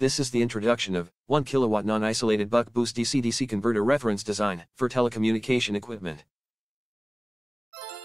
This is the introduction of 1 kilowatt non-isolated buck boost DC-DC converter reference design for telecommunication equipment.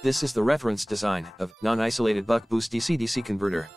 This is the reference design of non-isolated buck boost DC-DC converter.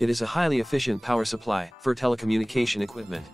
It is a highly efficient power supply for telecommunication equipment.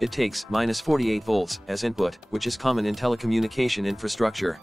It takes minus 48 volts as input, which is common in telecommunication infrastructure.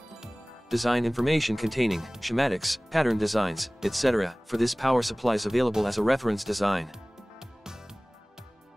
Design information containing schematics, pattern designs, etc. for this power supply is available as a reference design.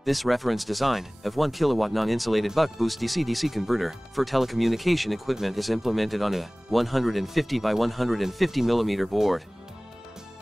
This reference design of 1 kilowatt non-insulated buck boost DC-DC converter for telecommunication equipment is implemented on a 150 by 150 millimeter board.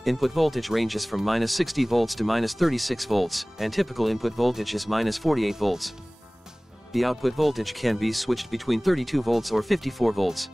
Input voltage ranges from minus 60 volts to minus 36 volts, and typical input voltage is minus 48 volts. The output voltage can be switched between 32 volts or 54 volts.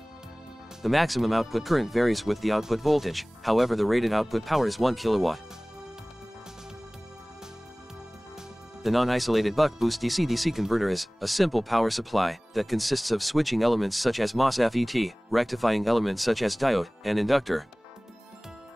The maximum output current varies with the output voltage, however the rated output power is 1 kilowatt. The non-isolated buck boost DC-DC converter is a simple power supply that consists of switching elements such as MOSFET, rectifying elements such as diode, and inductor.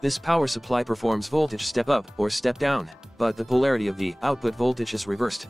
This power supply performs voltage step up or step down, but the polarity of the output voltage is reversed.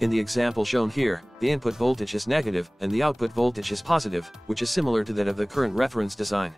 In the example shown here, the input voltage is negative and the output voltage is positive, which is similar to that of the current reference design.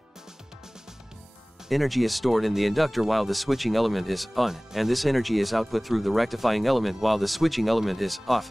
Energy is stored in the inductor while the switching element is on, and this energy is output through the rectifying element while the switching element is off.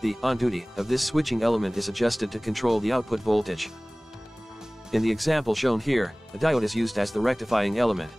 The on duty of this switching element is adjusted to control the output voltage. In the example shown here, a diode is used as the rectifying element.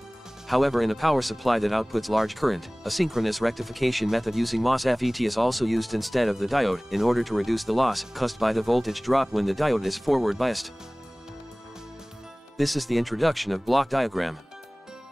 However in a power supply that outputs large current, a synchronous rectification method using MOSFET is also used instead of the diode in order to reduce the loss caused by the voltage drop when the diode is forward biased. This is the introduction of block diagram.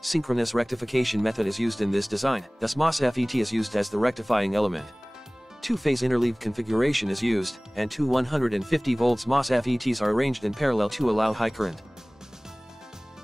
Synchronous rectification method is used in this design, thus MOSFET is used as the rectifying element. Two-phase interleaved configuration is used, and two 150 volts MOSFETs are arranged in parallel to allow high current.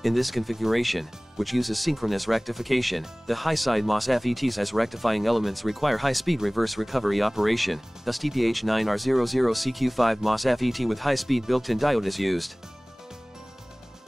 In this configuration, which uses synchronous rectification, the high-side MOSFETs as rectifying elements require high-speed reverse recovery operation, thus TPH9R00CQ5 MOSFET with high-speed built-in diode is used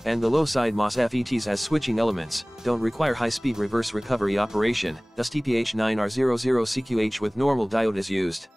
and the low-side MOSFETs as switching elements, don't require high-speed reverse recovery operation, thus TPH9R00CQH with normal diode is used.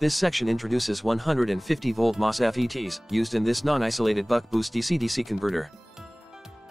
This section introduces 150-volt MOSFETs used in this non-isolated buck-boost DC-DC converter.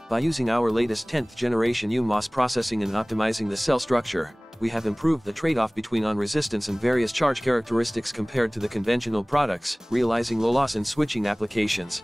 By using our latest 10th generation UMOS processing and optimizing the cell structure, we have improved the trade-off between on-resistance and various charge characteristics compared to the conventional products, realizing low loss in switching applications.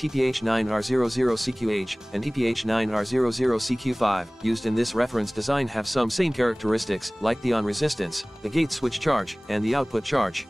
TPH9R00CQH and TPH9R00CQ5 used in this reference design have some same characteristics like the on resistance, the gate switch charge, and the output charge.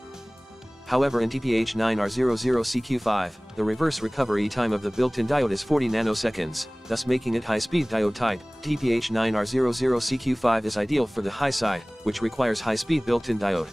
However in TPH9R00CQ5, the reverse recovery time of the built-in diode is 40 nanoseconds, thus making it high-speed diode type. TPH9R00CQ5 is ideal for the high side, which requires high-speed built-in diode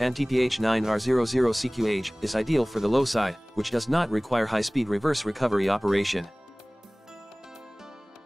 and TPH9R00CQH is ideal for the low side, which does not require high-speed reverse recovery operation.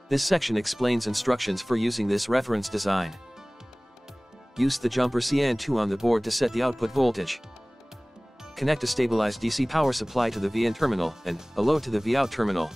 This section explains instructions for using this reference design. Use the jumper CN2 on the board to set the output voltage. Connect a stabilized DC power supply to the VIN terminal and a load to the Vout terminal.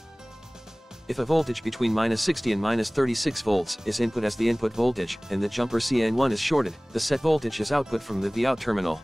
If a voltage between minus 60 and minus 36 volts is input as the input voltage and the jumper CN1 is shorted, the set voltage is output from the Vout terminal.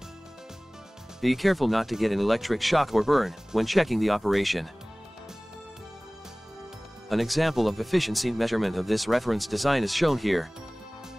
Be careful not to get an electric shock or burn when checking the operation. An example of efficiency measurement of this reference design is shown here.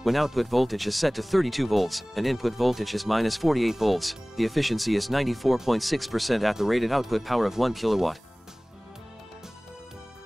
When output voltage is set to 32 volts and input voltage is minus 48 volts, the efficiency is 94.6% at the rated output power of 1 kilowatt.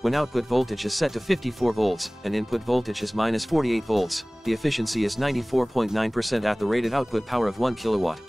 When output voltage is set to 54 volts, and input voltage is minus 48 volts, the efficiency is 94.9% at the rated output power of 1 kilowatt.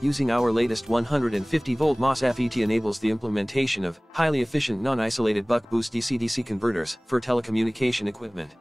Using our latest 150 volt MOSFET enables the implementation of highly efficient non-isolated buck-boost DC-DC converters for telecommunication equipment.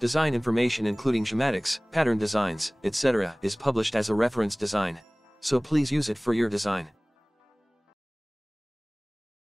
Design information including schematics, pattern designs, etc. is published as a reference design. So please use it for your design.